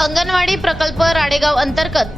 अंगणवाडी प्रकल्प राडेगाव अंतर्गत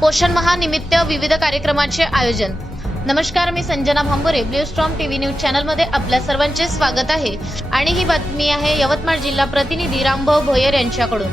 पोषण महानिमित्त विविध कार्यक्रमाचे आयोजन. नमस्कार मी Sanjana Bhambore blue storm TV news चॅनलमध्ये आपल्या सर्वांचे स्वागत आहे. आणि ही बातमी आहे यवतमाळ जिल्हा प्रतिनिधी रामभाऊ भोयर यांच्याकडून.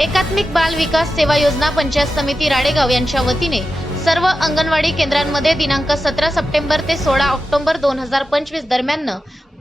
एकात्मिक बाल विकास सेवा योजना पंचायत समिती राडेगाव यांच्या वतीने सर्व अंगणवाडी केंद्रांमध्ये दिनांक सतरा सप्टेंबर ते सोळा ऑक्टोबर दोन हजार पंचवीस दरम्यान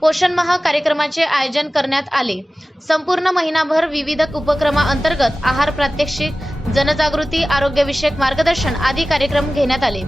पोषण महा कार्यक्रमाचे आयोजन करण्यात आले. संपूर्ण महिनाभर विविध उपक्रमाअंतर्गत आहार प्रात्यक्षिक जनजागृती आरोग्यविषयक मार्गदर्शन आदी कार्यक्रम घेण्यात आले.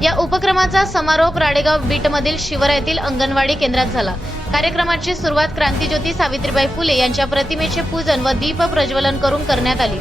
या उपक्रमाचा समारोप राडेगाव बीटमधील शिवरायातील अंगणवाडी केंद्रात झाला. कार्यक्रमाची सुरुवात क्रांतीज्योती सावित्रीबाई फुले यांच्या प्रतिमेचे पूजन व दीप प्रज्वलन करून करण्यात आले.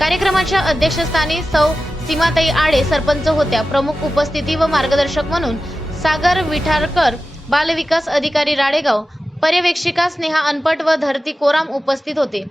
कार्यक्रमाच्या अध्यक्षस्थानी सौ सीमाताई आडे सरपंच होत्या. प्रमुख उपस्थिती व मार्गदर्शक म्हणून सागर विठारकर बालविकास अधिकारी राडेगाव पर्यवेक्षिका स्नेहा अनपट व धरती कोराम उपस्थित होते.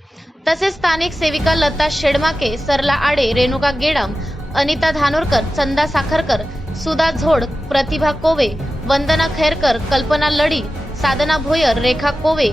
तसेच स्थानिक सेविका लता शेडमाके सरला आडे रेणुका गेडाम अनिता धानोरकर चंदा साखरकर सुधा झोड प्रतिभा कोवे वंदना खैरकर कल्पना लढी साधना भोयर रेखा कोवे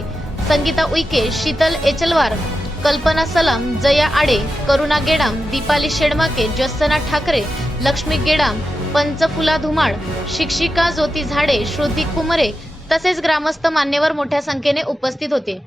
संगीता उईके शीतल एचलवार कल्पना सलाम जया आडे करुणा गेडाम दीपाली शेडमाके जस्सना ठाकरे लक्ष्मी गेडाम पंचफुला धुमाळ शिक्षिका ज्योती झाडे श्रुती कुमरे तसेच ग्रामस्थ मान्यवर मोठ्या संख्येने उपस्थित होते.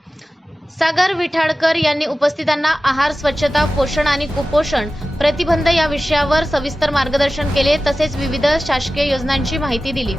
सागर विठाळकर यांनी उपस्थितांना आहार स्वच्छता पोषण आणि कुपोषण प्रतिबंध या विषयावर सविस्तर मार्गदर्शन केले तसेच विविध शासकीय योजनांची माहिती दिली.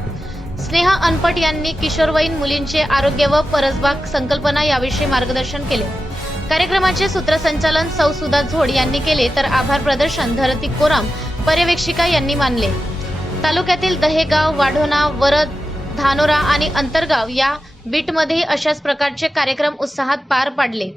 स्नेहा अनपट यांनी किशोरवयीन मुलींचे आरोग्य व परसबाग संकल्पना याविषयी मार्गदर्शन केले. कार्यक्रमाचे सूत्रसंचालन सौ सुधा झोड यांनी केले तर आभार प्रदर्शन धरती कोराम पर्यवेक्षिका यांनी मानले. तालुक्यातील दहेगाव वाढोणा वरद धानोरा आणि अंतरगाव या बीटमध्ये अशाच प्रकारचे कार्यक्रम उत्साहात पार पाडले.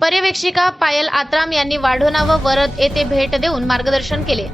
पर्यवेक्षिका पायल आत्राम यांनी वाढोणा व वरद येथे भेट देऊन मार्गदर्शन केले.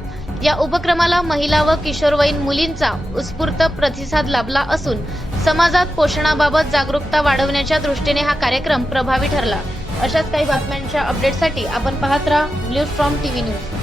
या उपक्रमाला महिला व किशोरवयीन मुलींचा उत्स्फूर्त प्रतिसाद लाभला असून समाजात पोषणाबाबत जागरूकता वाढवण्याच्या दृष्टीने हा कार्यक्रम प्रभावी ठरला. अशाच काही बातम्यांच्या अपडेटसाठी आपण पाहत राहा न्यूज फ्रॉम टीव्ही न्यूज.